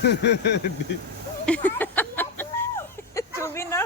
Chubby na.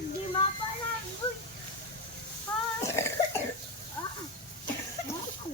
Hindi mapalagod.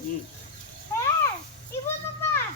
Eh! Ibo naman!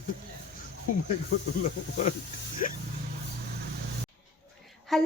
oh my God, ulawan.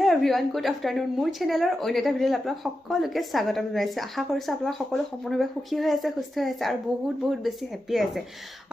Hello' everyone good afternoon মোৰ চেনেলৰ অন্য এটা ভিডিঅ'লৈ আপোনাক সকলোকে স্বাগতম জনাইছোঁ। আশা কৰিছোঁ আপোনালোক সকলো সম্পূৰ্ণভাৱে সুখী হৈ আছে সুস্থ হৈ আছে আৰু বহুত বহুত বেছি হেপ্পী আছে।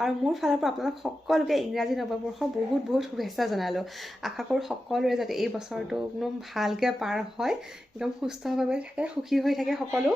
আৰু মোৰ ফালৰ পৰা আপোনালোক সকলোকে ইংৰাজী নৱবৰ্ষৰ বহুত বহুত শুভেচ্ছা জনালোঁ। আশা কৰোঁ সকলোৰে যাতে এই বছৰটো একদম ভালকৈ পাৰ হয় একদম সুস্থভাৱে থাকে সুখী হৈ থাকে সকলো।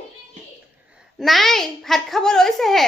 নাই ভাত খাব লৈছেহে।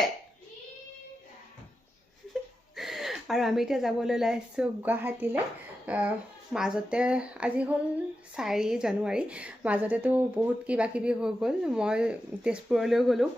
আৰু আমি এতিয়া যাবলৈ ওলাই আহিছোঁ গুৱাহাটীলৈ। মাজতে আজি হ'ল চাৰি জানুৱাৰী মাজতেতো বহুত কিবা কিবি হৈ গ'ল। মই তেজপুৰলৈ গ'লোঁ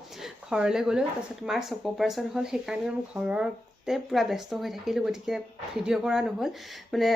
ঘৰলৈ গ'লোঁ তাৰপিছত মাৰ চকু অপাৰেশ্যন হ'ল সেইকাৰণে মোৰ ঘৰতে পূৰা ব্যস্ত হৈ থাকিলোঁ গতিকে ভিডিঅ' কৰা নহ'ল। মানে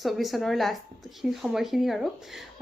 চৌবিছ চনৰ লাষ্টখিনি সময়খিনি আৰু।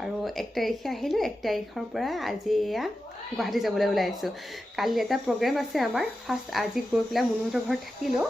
আৰু এক তাৰিখে আহিলোঁ এক তাৰিখৰ পৰা আজি এয়া গুৱাহাটী যাবলৈ ওলাইছোঁ। কালি এটা প্ৰগ্ৰেম আছে আমাৰ ফাৰ্ষ্ট আজি গৈ পেলাই মুনুহঁতৰ ঘৰত থাকিলোঁ।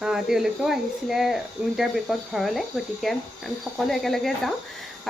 তেওঁলোকেও আহিছিলে উইণ্টাৰ ব্ৰেকত ঘৰলৈ গতিকে আমি সকলো একেলগে যাওঁ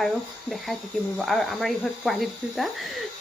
আৰু দেখাই থাকিব। আৰু আমাৰ ইহঁত পোৱালি দুটা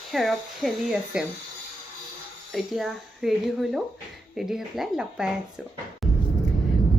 খেৰত খেলি আছে। এতিয়া ৰেডি হৈ লওঁ ৰেডি হৈ পেলাই লগ পাই আছোঁ।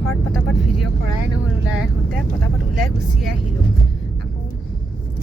ঘৰত পটাপট ভিডিঅ' কৰাই নহ'ল ওলাই আহোঁতে পটাপট ওলাই গুচি আহিলোঁ। আকৌ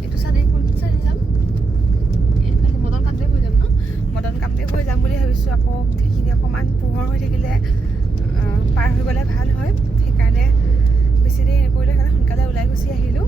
এইটো চাইডে কোনটো চাইডে যাম এইফালে মদন কামদেৱ হৈ যাম ন মদন কামদেৱ হৈ যাম বুলি ভাবিছোঁ আকৌ সেইখিনি অকণমান পোহৰ হৈ থাকিলে আহ, পাৰ হৈ গ'লে ভাল হয় সেইকাৰণে বেছি দেৰি নকৰিলোঁ সেইকাৰণে সোনকালে ওলাই গুচি আহিলোঁ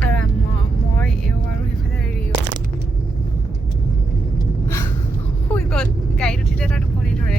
আৰু আম- মই এওঁ আৰু সেইফালে ৰিঅ শুই গ'ল গাড়ীত উঠিলে তাৰ টোপনি ধৰে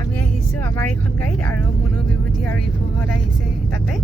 আমি আহিছোঁ আমাৰ এইখন গাড়ীত আৰু মুনু বিভূতি আৰু ইভুহঁত আহিছে তাতে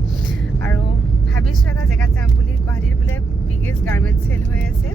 আৰু ভাবিছোঁ এটা জেগাত যাম বুলি গুৱাহাটীত বোলে বিগেষ্ট গাৰ্মেণ্ট চেল হৈ আছে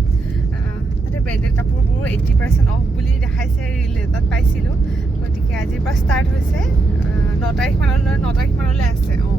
আহ, তাতে ব্ৰেণ্ডেড কাপোৰবোৰ এইটি পাৰ্চেণ্ট অফ বুলি দেখাইছে ৰিল এটাত পাইছিলোঁ গতিকে আজিৰ পৰা ষ্টাৰ্ট হৈছে আহ, ন তাৰিখ মানলৈ ন তাৰিখ মানলৈ আছে অঁ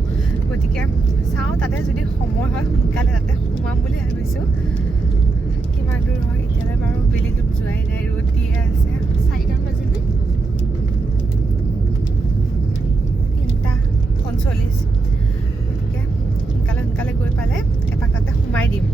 গতিকে চাওঁ তাতে যদি সময় হয় সোনকালে তাতে সোমাম বুলি ভাবিছোঁ। কিমান দূৰ হয় এতিয়ালৈ বাৰু বেলিটো যোৱাই নাই ৰ'দ দিয়ে আছে। চাৰিটামান বাজিলে তিনিটা পঞ্চল্লিছ গতিকে সোনকালে সোনকালে গৈ পালে এপাক তাতে সোমাই দিম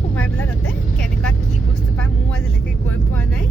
সোমাই পেলাই তাতে কেনেকুৱা কি বস্তু পায় ময়ো আজিলৈকে গৈ পোৱা নাই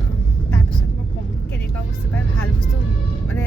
আহ, তাৰপিছত মই ক'ম কেনেকুৱা বস্তু পায় ভাল বস্তু মানে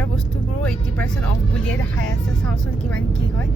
মিণ্টাৰ বস্তুবোৰো এইটি পাৰ্চেণ্ট অফ বুলিয়ে দেখাই আছে। চাওঁচোন কিমান কি হয়।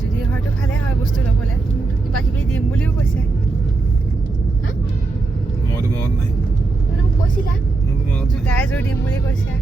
যদি হয়তো ভালে হয় বস্তু ল'বলৈ কিবা কিবি দিম বুলিও কৈছে। মোৰতো মনত নাই। মানে মোক কৈছিলা। মোৰতো মনত নাই। জোতা এযোৰ দিম বুলি কৈছে।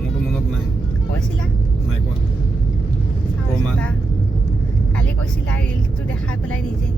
মোৰতো মনত নাই। কৈছিলা? নাই কোৱা। চাওঁ প্ৰমাণ। জোতা। কালি কৈছিলা ৰিলটো দেখাই পেলাই নিজে।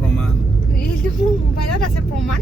প্ৰমাণ। ৰিলটো মোৰ মোবাইলত আছে প্ৰমাণ।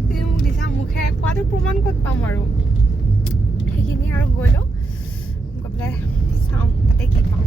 তুমি মোক দিছা মুখেৰে কোৱাটো প্ৰমাণ ক'ত পাম আৰু? সেইখিনি আৰু গৈ লওঁ পেলাই চাওঁ তাতে কি পাওঁ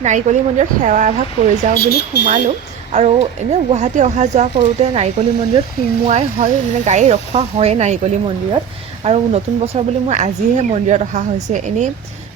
নাৰিকলী মন্দিৰত সেৱা এভাগ কৰি যাওঁ বুলি সোমালোঁ আৰু এনেও গুৱাহাটী অহা যোৱা কৰোঁতে নাৰিকলী মন্দিৰত সোমোৱাই হয় মানে গাড়ী ৰখোৱা হয়ে নাৰিকলী মন্দিৰত আৰু নতুন বছৰ বুলি মই আজিহে মন্দিৰত অহা হৈছে এনেই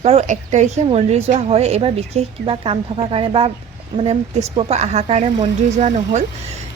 বাৰু এক তাৰিখে মন্দিৰ যোৱা হয় এইবাৰ বিশেষ কিবা কাম থকাৰ কাৰণে বা মানে তেজপুৰৰ পৰা অহাৰ কাৰণে মন্দিৰ যোৱা নহ'ল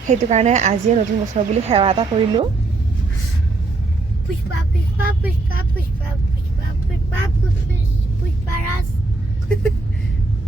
সেইটো কাৰণে আজিয়ে নতুন বছৰ বুলি সেৱা এটা কৰিলোঁ Pushpa, pushpa, pushpa, pushpa, ras.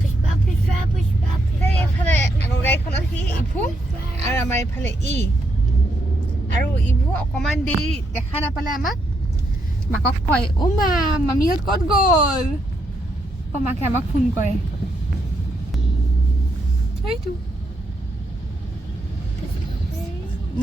Pushpa, pushpa, pushpa, pushpa. এইফালে আগৰ গাড়ীখনত সি ইভু আৰু আমাৰ এইফালে ই। আৰু ইভু অকণমান দেৰি দেখা নাপালে আমাক। মাকক কয় অ' মা মামীহঁত ক'ত গ'ল? আকৌ মাকে আমাক ফোন কৰে। সেইটো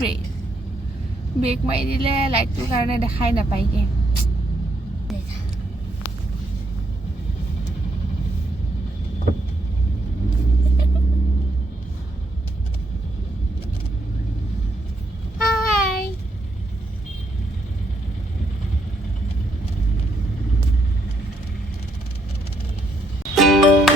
ব্ৰেক ব্ৰেক মাৰি দিলে লাইটটোৰ কাৰণে দেখাই নাপায়গৈ।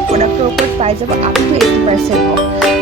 বেলেগ প্ৰডাক্টৰ ওপৰত পাই যাব up to eighty percent off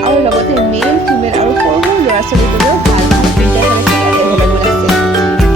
আৰু লগতে মেল ফিমেল আৰু সৰু সৰু ল'ৰা ছোৱালীবোৰৰ ভাল ভাল প্ৰিণ্টাৰ কালেকশ্যন এভেইলেবল আছে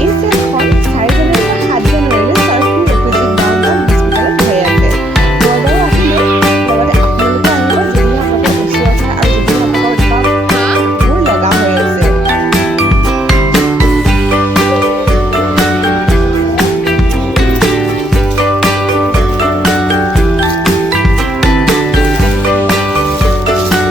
এই চেটখন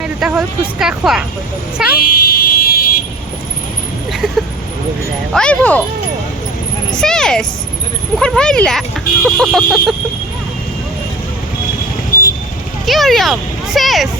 দুটা হ'ল ফুচকা খোৱা। চাওঁ। ঐ বৌ। চেছ মুখত ভৰাই দিলা। কি কৰিম চেছ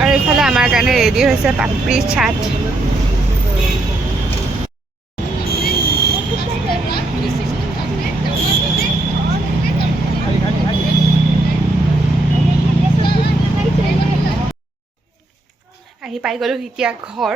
আৰু এইফালে আমাৰ কাৰণে ৰেডি হৈছে পাপৰি চাট। আহি পাই গ'লোঁ এতিয়া ঘৰ।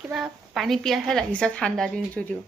কিবা পানী পিয়াহে লাগিছে ঠাণ্ডা দিন যদিও।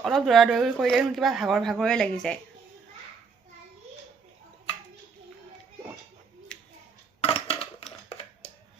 অলপ দৌৰা দৌৰি কৰিলে কিবা ভাগৰ ভাগৰে লাগি যায়।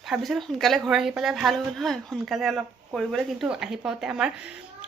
ভাবিছিলোঁ সোনকালে ঘৰ আহি পালে ভাল হ'ল হয় সোনকালে অলপ কৰিবলৈ কিন্তু আহি পাওঁতে আমাৰ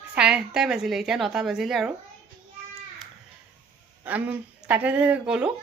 চাৰে আঠটাই বাজিলে এতিয়া নটা বাজিলে আৰু। তাতে যে গ'লোঁ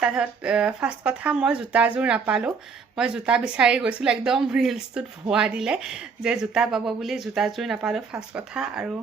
তাৰপিছত ফাৰ্ষ্ট কথা মই জোতা এযোৰ নাপালোঁ। মই জোতা বিচাৰি গৈছিলোঁ একদম ৰিলচটোত ভুৱা দিলে যে জোতা পাব বুলি জোতাযোৰ নাপালোঁ ফাৰ্ষ্ট কথা। আৰু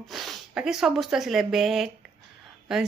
বাকী চব বস্তু আছিলে bag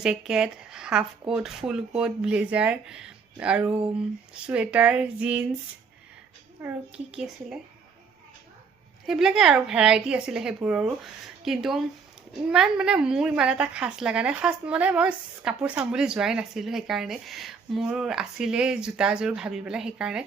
jacket half coat full coat blazer আৰু চুৱেটাৰ জিন্স আৰু কি কি আছিলে? সেইবিলাকে আৰু ভেৰাইটি আছিলে সেইবোৰৰো। কিন্তু ইমান মানে মোৰ ইমান এটা খাচ লগা নাই। ফাৰ্ষ্ট মানে মই কাপোৰ চাম বুলি যোৱাই নাছিলোঁ সেইকাৰণে। মোৰ আছিলেই জোতাযোৰ ভাবি পেলাই সেইকাৰণে।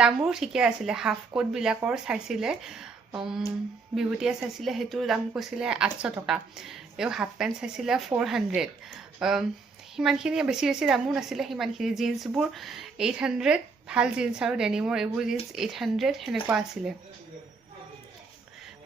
দামবোৰ ঠিকে আছিলে। হাফ কোটবিলাকৰ চাইছিলে। উম, বিভূতিয়ে চাইছিলে সেইটোৰ দাম কৈছিলে আঠশ টকা। এই হাফ পেণ্ট চাইছিলে ফ'ৰ হাণ্ড্ৰেড সিমানখিনি বেছি বেছি দামো নাছিলে সিমানখিনি জিন্সবোৰ এইট হাণ্ড্ৰেড ভাল জিন্স আৰু ডেনিমৰ এইবোৰ জিন্স এইট হাণ্ড্ৰেড সেনেকুৱা আছিলে।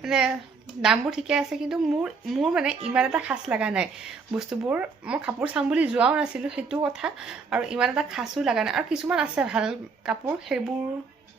মানে দামবোৰ ঠিকে আছে কিন্তু মোৰ মোৰ মানে ইমান এটা খাচ লগা নাই। বস্তুবোৰ মই কাপোৰ চাম বুলি যোৱাও নাছিলোঁ সেইটো কথা। আৰু ইমান এটা খাচো লগা নাই। আৰু কিছুমান আছে ভাল কাপোৰ সেইবোৰ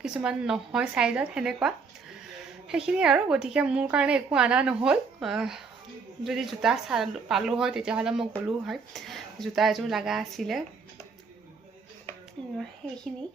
কিছুমান নহয় চাইজত সেনেকুৱা। সেইখিনি আৰু গতিকে মোৰ কাৰণে একো অনা নহ'ল। যদি জোতা চালোঁ পালোঁ হয় তেতিয়াহ'লে মই গ'লোঁ হয়। জোতা এযোৰ লগা আছিলে। সেইখিনি।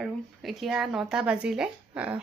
আৰু এতিয়া নটা বাজিলে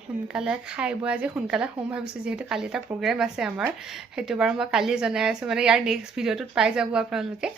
সোনকালে খাই বৈ আজি সোনকালে শুম ভাবিছোঁ যিহেতু কালি এটা প্ৰগ্ৰেম আছে আমাৰ সেইটো বাৰু মই কালি জনাই আছোঁ মানে ইয়াৰ নেক্সট ভিডিঅ'টোত পাই যাব আপোনালোকে।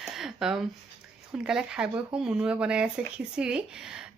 সোনকালে খাই বৈ শুম মুনুৱে বনাই আছে খিচিৰি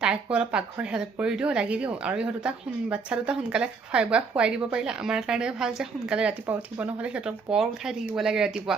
তাইকো অলপ পাকঘৰ হেল্প কৰি দিওঁ লাগি দিওঁ আৰু ইহঁত দুটা বাচ্ছা দুটা সোনকালে খুৱাই বোৱাই খুৱাই দিব পাৰিলে আমাৰ কাৰণে ভাল যে সোনকালে ৰাতিপুৱা উঠিব নহ'লে সিহঁতক বৰ উঠাই থাকিব লাগে ৰাতিপুৱা।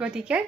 গতিকে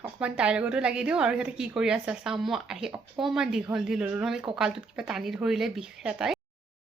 অকণমান তাইৰ লগতো লাগি দিওঁ আৰু সিহঁতে কি কৰি আছে চাওঁ মই আহি অকণমান দীঘল দি ল'লোঁ। নহ'লে কঁকালটোত কিবা টানি ধৰিলে বিষ এটাই।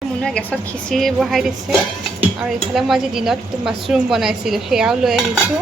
মুনুৱে গেছত খিচিৰি বহাই দিছে। আৰু ইফালে মই আজি দিনত মাছৰুম বনাইছিলোঁ সেয়াও লৈ আহিছোঁ।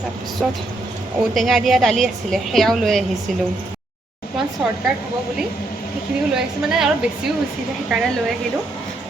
তাৰপিছত ঔটেঙা দিয়া দালি আছিলে সেয়াও লৈ আহিছিলোঁ। অকণমান শ্বৰ্টকাট হ'ব বুলি সেইখিনিও লৈ আহিছোঁ। মানে আৰু বেছিও হৈছিলে সেইকাৰণে লৈ আহিলোঁ।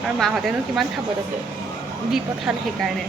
আৰু মাহঁতেনো কিমান খাব তাতে? দি পঠালে সেইকাৰণে।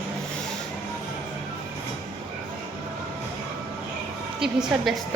টিভি চোৱাত ব্যস্ত।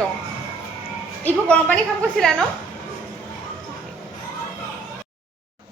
এইবোৰ গৰম পানী খাব কৈছিলা ন?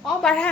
অঁ, বাঢ়া।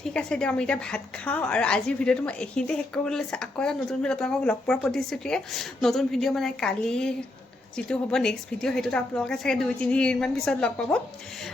ঠিক আছে দিয়ক, আমি এতিয়া ভাত খাওঁ আৰু আজিৰ ভিডিঅ'টো মই এইখিনিতে শেষ কৰিবলৈ লৈছোঁ। আকৌ এটা নতুন ভিডিঅ' আপোনালোকক লগ পোৱাৰ প্ৰতিশ্ৰুতিৰে। নতুন ভিডিঅ' মানে কালি যিটো হ'ব নেক্সট ভিডিঅ' সেইটোত আপোনালোকে চাগে দুই তিনিদিনমান পিছত লগ পাব।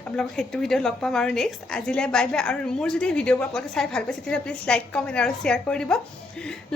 আপোনালোকক সেইটো ভিডিঅ'ত লগ পাম আৰু নেক্সট আজিলৈ বাই বাই আৰু মোৰ যদি ভিডিঅ'বোৰ আপোনালোকে চাই ভাল পাইছে তেতিয়া প্লিজ লাইক কমেণ্ট আৰু শ্বেয়াৰ কৰি দিব।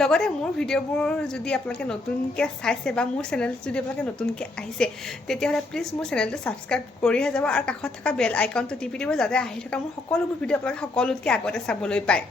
লগতে মোৰ ভিডিঅ'বোৰ যদি আপোনালোকে নতুনকৈ চাইছে বা মোৰ চেনেলটো যদি আপোনালোকে নতুনকৈ আহিছে তেতিয়াহ'লে প্লিজ মোৰ চেনেলটো ছাবস্ক্ৰাইব কৰিহে যাব আৰু কাষত থকা বেল আইকনটো টিপি দিব যাতে আহি থকা মোৰ সকলোবোৰ ভিডিঅ' আপোনালোকে সকলোতকৈ আগতে চাবলৈ পায়।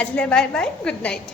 আজিলৈ বাই বাই গুড নাইট